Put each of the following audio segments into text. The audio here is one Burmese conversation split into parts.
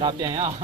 ဒါပြန်ရအောင်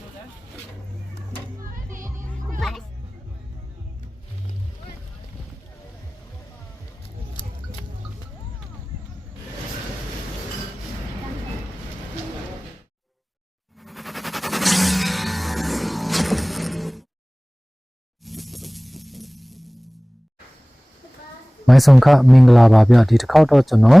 မိုင်းဆုံခမင်္ဂလာပါဗျဒီတစ်ခေါက်တော့ကျွန်တော်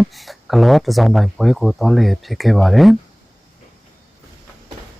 ဂလောတစ်စောင်းတိုင်းပွဲကိုသွားလေဖြစ်ခဲ့ပါတယ်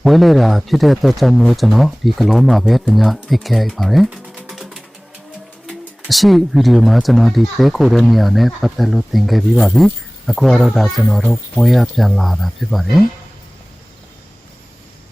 ဝဲလေတာဖြစ်တဲ့အတွက်ကြောင့်မလို့ကျွန်တော်ဒီဂလောမှာပဲတညအိတ်ခဲ့ပါတယ်အရှိဗီဒီယိုမှာကျွန်တော်ဒီပဲခိုတဲ့နေရာနဲ့ပတ်သက်လို့သင်ခဲ့ပြီးပါပြီအခုကတော့ဒါကျွန်တော်တို့ပွဲရပြန်လာတာဖြစ်ပါတယ်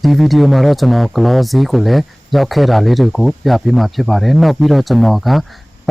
ဒီဗီဒီယိုမှာတော့ကျွန်တော်ဂလောဈေးကိုလည်းရောက်ခဲ့တာလေးတွေကိုပြပေးမှာဖြစ်ပါတယ်နောက်ပြီးတော့ကျွန်တော်က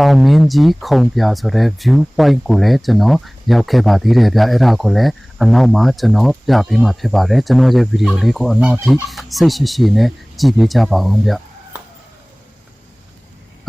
တောင်မင်းကြီးခုံပြဆိုတဲ့ view point ကိုလည်းကျွန်တော်ရောက်ခဲ့ပါသေးတယ်ဗျအဲ့ဒါကိုလည်းအနောက်မှာကျွန်တော်ပြပေးမှာဖြစ်ပါတယ်ကျွန်တော်ရဲ့ဗီဒီယိုလေးကိုအနောက်အထိစိတ်ရှိရှိနဲ့ကြည့်ပေးကြပါအောင်ဗျ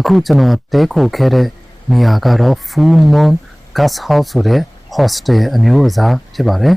အခုကျွန်တော်တဲခိုခဲ့တဲ့နေရာကတော့ Full Moon Guest House ဆိုတဲ့ hostel အမျိုးအစားဖြစ်ပါတယ်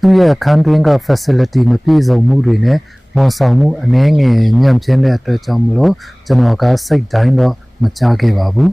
သူ့ရဲ့အခန်းတွင်းက facility မပြည့်စုံမှုတွေနဲ့ဝန်ဆောင်မှုအနည်းငယ်ညံ့ဖျင်းတဲ့အတွက်ကြောင့်မလို့ကျွန်တော်ကစိတ်တိုင်းတော့ မကြခဲ့ပါဘူး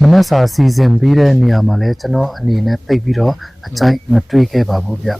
မနက်စာစီစဉ်ပြီးတဲ့နေရာမှာလဲကျွန်တော်အနေနဲ့တိတ်ပြီးတော့အကြိုက်မတွေ့ခဲ့ပါဘူးဗျ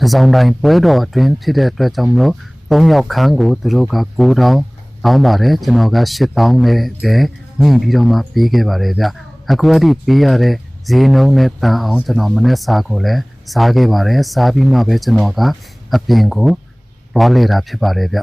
တစောင်းတိုင်းပွဲတော်အတွင်းဖြစ်တဲ့အတွက်ကြောင့်မလို့၃ယောက်ခန်းကိုသူတို့က9တောင်းတောင်းပါတယ်ကျွန်တော်က10တောင်းနဲ့ပဲညှိပြီးတော့မှပေးခဲ့ပါတယ်ဗျအခုအထိပေးရတဲ့ဈေးနှုန်းနဲ့တန်အောင်ကျွန်တော်မနေ့စာကိုလည်းစားခဲ့ပါတယ်စားပြီးမှပဲကျွန်တော်ကအပြင်ကိုသွားလေတာဖြစ်ပါတယ်ဗျ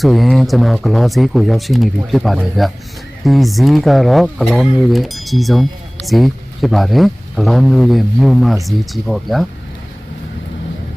ဆိုရင်ကျွန်တော်ဂလောဈေးကိုရောက်ရှိနေပြီဖြစ်ပါတယ်ဗျဒီဈေးကတော့ဂလောမျိုးရဲ့အကြီးဆုံးဈေးဖြစ်ပါတယ်ဂလောမျိုးရဲ့မြို့မဈေးကြီးပေါ့ဗျာ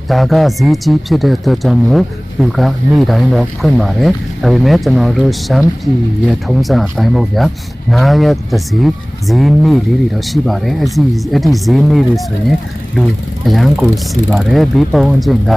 ဒါကဈေးကြီးဖြစ်တဲ့အတွက်ကြောင့်မလို့သူကနေ့တိုင်းတော့ဖွင့်ပါတယ်ဒါပေမဲ့ကျွန်တော်တို့ရှမ်းပြည်ရဲ့ထုံးစံအတိုင်းပေါ့ဗျာ9ရက်တစ်ဈေးဈေးနေ့လေးတွေတော့ရှိပါတယ်အဲ့ဒီအဲ့ဒီဈေးနေ့တွေဆိုရင်လူအရန်ကိုစီပါတယ်ဘေးပတ်ဝန်းကျင်က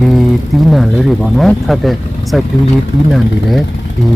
ဒီတီးနှံလေးတွေပေါ့နော်ထပ်တဲ့စိုက်ပျိုးရေးတီးနှံတွေလည်းဒီ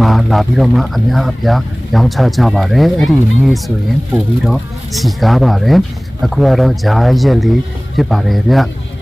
မှာလာပြီးတော့မှအများအပြားရောင်းချကြပါတယ်အဲ့ဒီနေ့ဆိုရင်ပို့ပြီးတော့စီကားပါတယ်အခုကတော့ဂျားရက်လေးဖြစ်ပါတယ်ဗျ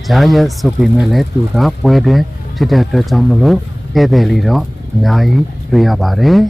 ဂျားရက်ဆိုပေမဲ့လည်းသူကပွဲတွင်ဖြစ်တဲ့အတွက်ကြောင့်မလို့ဧည့်သည်လေးတော့အများကြီးတွေ့ရပါတယ်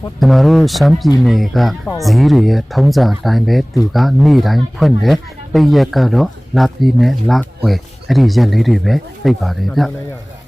ကျွန်တော်တို့ရှမ်းပြည်နယ်ကဈေးတွေရဲ့ထုံးစံအတိုင်းပဲသူကနေ့တိုင်းဖွင့်တယ်ပိတ်ရက်ကတော့ လပြည့်နဲ့လကွယ်အဲ့ဒီရက်လေးတွေပဲပိတ်ပါတယ်ဗျလည်းရတယ်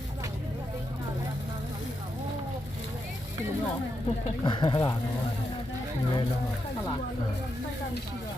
အဲ့ဒါတော့ဒီလေလုံးဟုတ်လား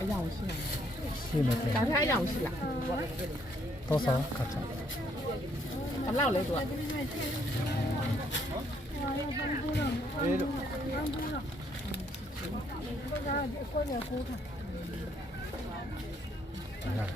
အယောင်ရှိလားရှင်းနေတယ်ဒါထားအယောင်ရှိလားတော့စားခါချာဘယ်လောက်လဲသူကအေးလို့ဟုတ်တယ်အဲ့ဒီမှာလည်းရှိရဲ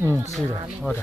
嗯，是的，好的。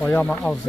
我要买奥数。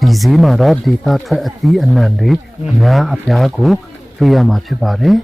ဒီဈေးမှာတော့ဒေတာထွက်အသီးအနှံတွေအများအပြားကိုတွေ့ရမှာဖြစ်ပါတယ်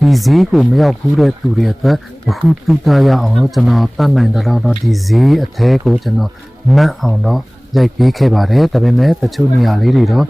ဒီဈေးကိုမရောက်ဘူးတဲ့သူတွေအတွက်ဘ ഹു တုတရအောင်လို့ကျွန်တော်တတ်နိုင်တဲ့တော့ဒီဈေးအသေးကိုကျွန်တော်နတ်အောင်တော့ရိုက်ပေးခဲ့ပါတယ်ဒါပေမဲ့တချို့နေရာလေးတွေတော့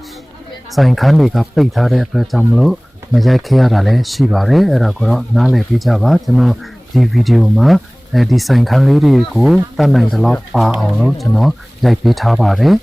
ဆိုင်ခန်းတွေကပိတ်ထားတဲ့အတွက်ကြောင့်မလို့မရိုက်ခဲ့ရတာလည်းရှိပါတယ်အဲ့ဒါကိုတော့နားလည်ပေးကြပါကျွန်တော်ဒီဗီဒီယိုမှာအဲဒီဆိုင်ခန်းလေးတွေကိုတတ်နိုင်တဲ့လောက်ပါအောင်လို့ကျွန်တော်ရိုက်ပေးထားပါတယ်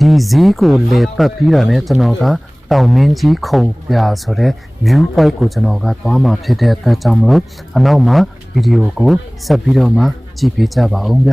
ဒီဈေးကိုလေပတ်ပြီးတာနဲ့ကျွန်တော်ကတောင်မင်းကြီးခုံပြဆိုတဲ့ view point ကိုကျွန်တော်ကသွားမှာဖြစ်တဲ့အတွက်ကြောင့်မလို့အနောက်မှာဗီဒီယိုကိုဆက်ပြီးတော့မှကြည့်ပေးကြပါဦးဗျ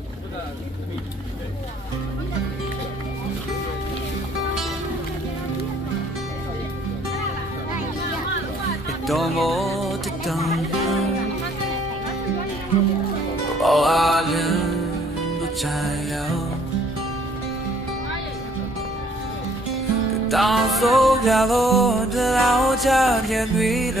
当 sol 角落的老家田里头，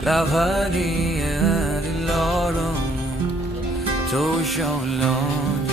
老河里的老龙走小老牛，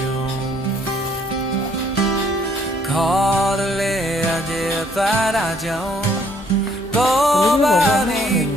靠的累啊的白大脚，高把你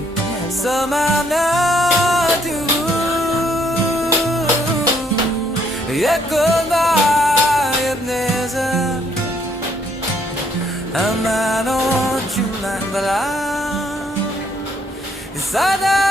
什么那土，越过。And I don't want you like the light. Yes, I.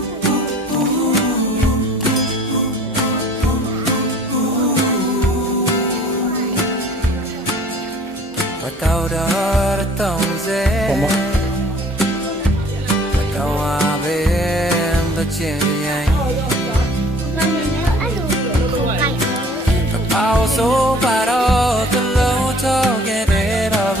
So 바로 들러오게 되라고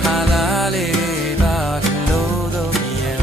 하나를 바글로도 미에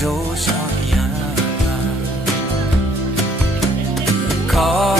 도전이야 거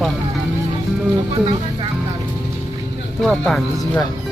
ป่ะคือคือตัวต่างจริงๆ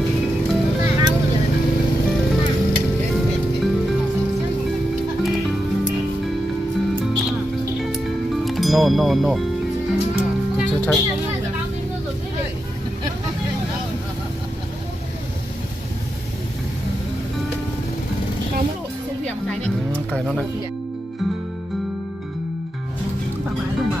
ပါပါလို့မှာ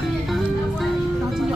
တော့ကြည့်ရ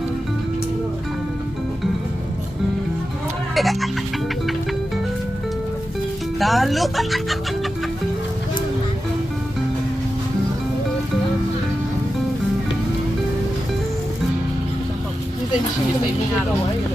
ဒီစိတ်ရှိစိတ်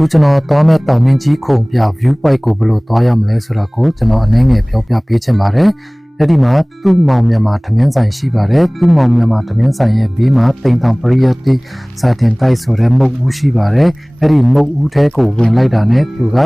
အဲ့လိုရှိအခုကျွန်တော်သွားမဲ့တောင်မင်းကြီးခုံပြ view point ကိုဘယ်လိုသွားရမလဲဆိုတာကိုကျွန်တော်အနည်းငယ်ပြောပြပေးချင်ပါတယ်။အဲ့ဒီမှာသူ့မောင်မြန်မာထမင်းဆိုင်ရှိပါတယ်။သူ့မောင်မြန်မာထမင်းဆိုင်ရဲ့ဘေးမှာတိမ်တောင်ပရိယတ်တိစာတင်တိုက်ဆိုတဲ့မုတ်ဦးရှိပါတယ်။အဲ့ဒီမုတ်ဦးထဲကိုဝင်လိုက်တာနဲ့သူက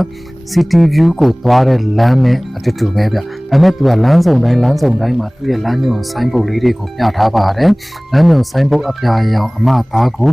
city view ကိုသွားတဲ့လမ်းနဲ့အတူတူပဲဗျ။ဒါပေမဲ့သူကလမ်းစုံတိုင်းလမ်းစုံတိုင်းမှာသူ့ရဲ့လမ်းညွန်ဆိုင်းပုတ်လေးတွေကိုပြထားပါတယ်။လမ်းညွန်ဆိုင်းပုတ်အပြာရောင်အမသားကို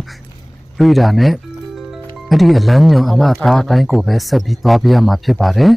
တွေ့တာနဲ့ အဲ့ဒီအလန်းညွန်အမသားအတိုင်းကိုပဲဆက်ပြီးသွားပြရမှာဖြစ်ပါတယ်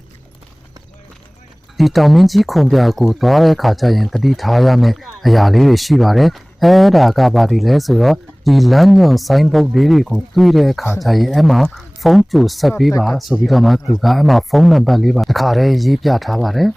ဒီတောင်မင်းကြီးခုံပြကိုသွားတဲ့ခါကျရင်တတိထားရမယ်အရာလေးတွေရှိပါတယ်အဲ့ဒါကဘာတွေလဲဆိုတော့ဒီလမ်းညွန်ဆိုင်းဘုတ်လေးတွေကိုတွေ့တဲ့အခါကျရင်အဲ့မှာဖုန်းကြိုဆက်ပေးပါဆိုပြီးတော့မှသူကအဲ့မှာဖုန်းနံပါတ်လေးပါတခါတည်းရေးပြထားပါတယ်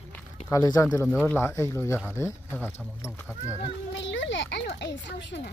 ။ကလေးကြောင့်ဒီလိုမျိုးလာအိတ်လို့ရတာလေ။အဲ့ကကြောင့်မလုပ်ထားပြရတယ်။မလူလေအဲ့လိုအိတ်ဆောက်ရှင်တာ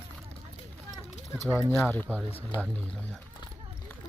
။ကျွန်တော်ညတွေပါလေဆိုလာနေလို့ရတယ်။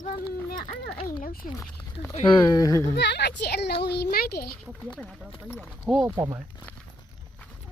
我没有俺录哎，录去了。 ။ဟေး 我俺姐录一买的。 ဟိုးပေါ်မယ်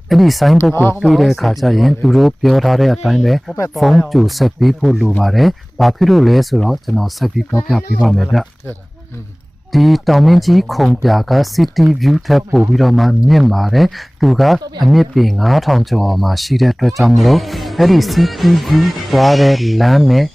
အဲ့ဒီဆိုင်းဘုတ်ကိုတွေ့တဲ့အခါကျရင်သူတို့ပြောထားတဲ့အတိုင်းပဲ ။ဟိုဘက် ဖုန်းကြိုဆက်ပေးဖို့လိုပါတယ်ဘာဖြစ်လို့လဲဆိုတော့ကျွန်တော်ဆက်ပြီးပြောပြပေးပါမယ်ဗျ တဲ့တာ။อืม ဒီတောင်မင်းကြီးခုံပြက city view ထက်ပို့ပြီးတော့မှမြင့်ပါတယ်သူကအမြင့်ပေ9000ကျော်မှာရှိတဲ့အတွက်ကြောင့်မလို့အဲ့ဒီ city view သွားတဲ့လမ်းနဲ့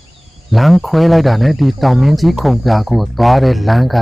လမ်းခွဲလိုက်တာနဲ့ဒီတောင်မင်းကြီးခုံပြကိုသွားတဲ့လမ်းက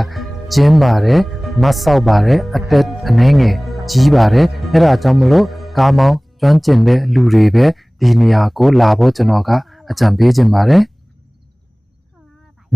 ကျင်းပါတယ်မတ်ဆောက်ပါတယ်အတက်အနှဲငယ်ကြီးပါတယ်အဲ့ဒါကြောင့်မလို့ကားမောင်းကျွမ်းကျင်တဲ့လူတွေပဲဒီနေရာကိုလာဖို့ကျွန်တော်ကအကြံပေးခြင်းပါတယ်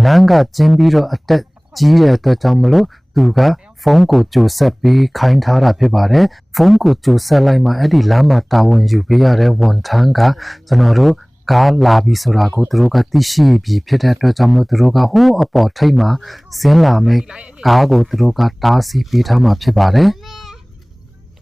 လမ်းကကျင်းပြီးတော့အတက်ကြီးတဲ့အတွက်ကြောင့်မလို့သူကဖုန်းကိုကြိုဆက်ပြီးခိုင်းထားတာဖြစ်ပါတယ်ဖုန်းကိုကြိုဆက်လိုက်မှအဲ့ဒီလမ်းမှာတာဝန်ယူပေးရတဲ့ဝန်ထမ်းကကျွန်တော်တို့ ကားလာပြီဆိုတာကိုသူတို့ကသိရှိပြီးဖြစ်တဲ့အတွက်ကြောင့်မလို့သူတို့ကဟိုးအပေါ်ထိပ်မှာဆင်းလာမယ့်ကားကိုသူတို့ကတားဆီးပေးထားမှာဖြစ်ပါတယ်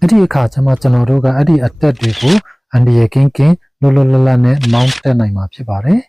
အဲ့ဒီအခါကျမှကျွန်တော်တို့ကအဲ့ဒီအတက်တွေကိုအန်ဒီရကင်းကင်းလွတ်လွတ်လပ်လပ်နဲ့မောင်းတက်နိုင်မှာဖြစ်ပါတယ်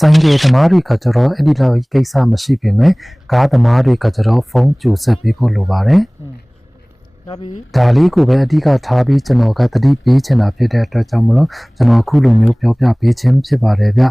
ဆိုင်ကယ်သမားတွေကကျတော့အဲ့ဒီလောက်ကိစ္စမရှိပေမဲ့ကားသမားတွေကကျတော့ဖုန်းကြိုဆက်ပေးဖို့လိုပါတယ်ရပြီ ဒါလေးကိုပဲအဓိကထားပြီးကျွန်တော်ကတတိပေးချင်တာဖြစ်တဲ့အတွက်ကြောင့်မလို့ကျွန်တော်အခုလိုမျိုးပြောပြပေးခြင်းဖြစ်ပါတယ်ဗျ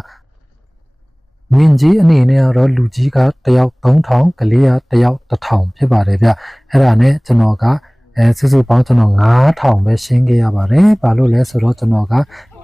။မြင့်ကြီးအနေနဲ့ကတော့လူကြီးကတယောက်3000ကလေးကတယောက်1000ဖြစ်ပါတယ်ဗျ။အဲ့ဒါနဲ့ကျွန်တော်ကအဲစုစုပေါင်းကျွန်တော်9000ပဲရှင်းခဲ့ရပါတယ်။ဘာလို့လဲဆိုတော့ကျွန်တော်က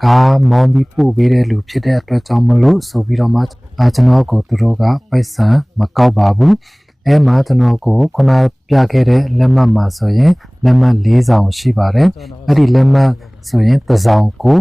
ကားမောင်းပြီးပို့ပေးတဲ့လူဖြစ်တဲ့အတွက်ကြောင့်မလို့ဆိုပြီးတော့မှအာကျွန်တော်ကိုသူတို့ကပိုက်ဆံမကောက်ပါဘူး။ အဲမှာကျွန်တော်ကိုခုနပြခဲ့တဲ့လက်မှတ်မှာဆိုရင်လက်မှတ်၄ဆောင်ရှိပါတယ်။အဲ့ဒီလက်မှတ်ဆိုရင်တစ်ဆောင်ကို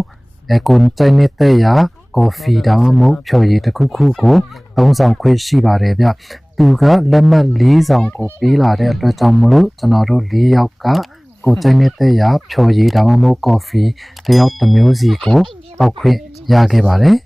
အဲကိုကြိုက်နေတဲ့ရာကော်ဖီတောင်မဟုတ်ဖြော်ရည်တစ်ခုခုကို၃ဆောင်ခွင့်ရှိပါတယ်ဗျ။သူကလက်မှတ်၄ဆောင်ကိုပေးလာတဲ့အတွက်ကြောင့်မလို့ကျွန်တော်တို့၄ယောက်ကကိုကြိုက်နေတဲ့ရာဖြော်ရည်တောင်မဟုတ်ကော်ဖီတစ်ယောက်တစ်မျိုးစီကိုပောက်ခွင့်ရခဲ့ပါတယ်။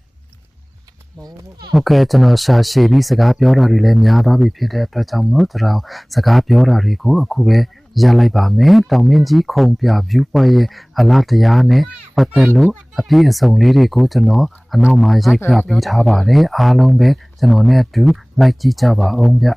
ဟုတ်ကဲ့ကျွန်တော်ရှာရှည်ပြီးစကားပြောတာတွေလည်းများသွားပြီဖြစ်တဲ့အတွက်ကြောင့်မလို့ကျွန်တော်စကားပြောတာတွေကိုအခုပဲရလိုက်ပါမယ်တောင်မင်းကြီးခုံပြ view point ရဲ့အလားတရားနဲ့ပတ်သက်လို့အပြည့်အစုံလေးတွေကိုကျွန်တော်အနောက်မှာရိုက်ပြပေးထားပါတယ်အားလုံးပဲကျွန်တော်နဲ့အတူလိုက်ကြည့်ကြပါအောင်ဗျ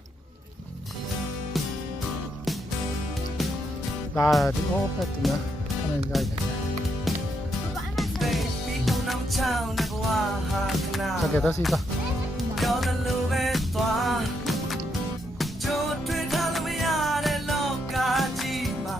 ဒါဒီ all pet နော်ခဏရိုက်တယ် Saqueta así, está. ပြောသလိုပဲသွားကြိုးတွေ့ထားလို့မရတဲ့လောကကြီးမှာ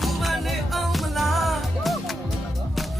ဘူမနေအောင်မလား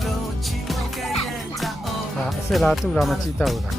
လိုချင်မကဲရဲ့ကြအောင် Ah, ese la tu la machita una.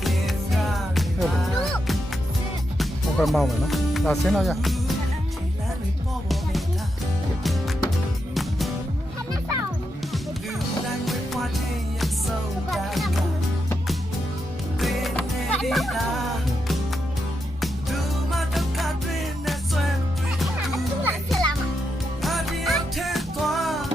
ဒီစား Open mouth, ¿no? La cena ya.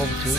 ဟုတ်ပြီ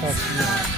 Baby,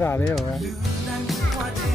ဒီရတာလေးဟော Lu lan kwa de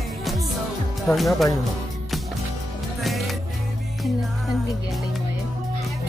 so. တော့ရပါရင်ခန်းကြည့်ကြလိမ့်မယ်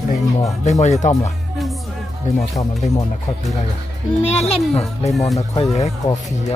လိမ္မောလိမ္မောရတောင်းမလားလိမ္မောတောင်းမလိမ္မောနှစ်ခွက်ပေးလိုက်ရ没来ဟုတ်လိမ္မောနှစ်ခွက်ရယ်ကော်ဖီရ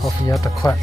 ကော်ဖီရတစ်ခွက်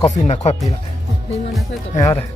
ကော်ဖီနှစ်ခွက်ပေးလိုက်လိမ္မာနှစ်ခွက်ကအဲဟုတ်တယ်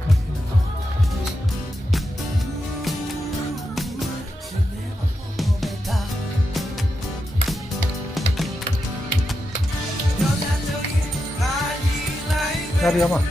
やる山これ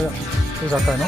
これ高いの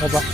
好吧。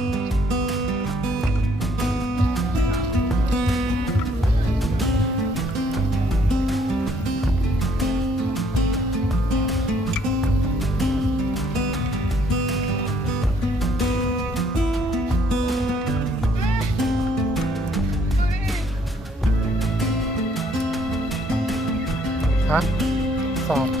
啊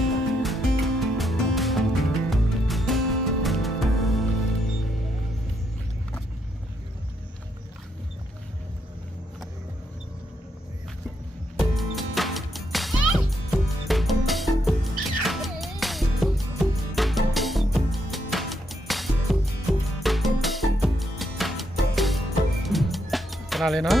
နားလဲနော်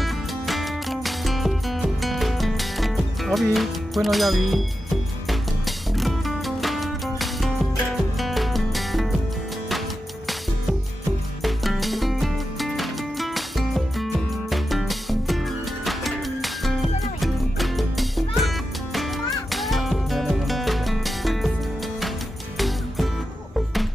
ဟုတ်ပြီခွင့်လို့ရပြီ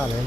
ကလဲ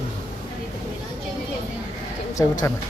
ကျုပ်ထက်မယ်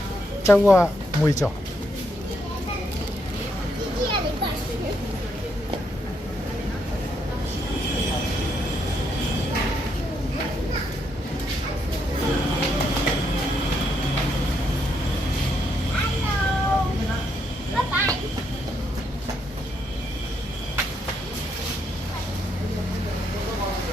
ကျုပ်ကငွေကြော်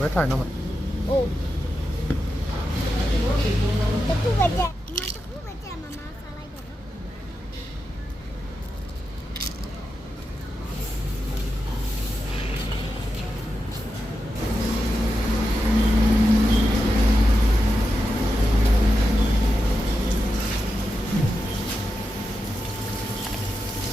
我来看你能不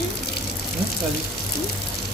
Hein, Salut. Salut.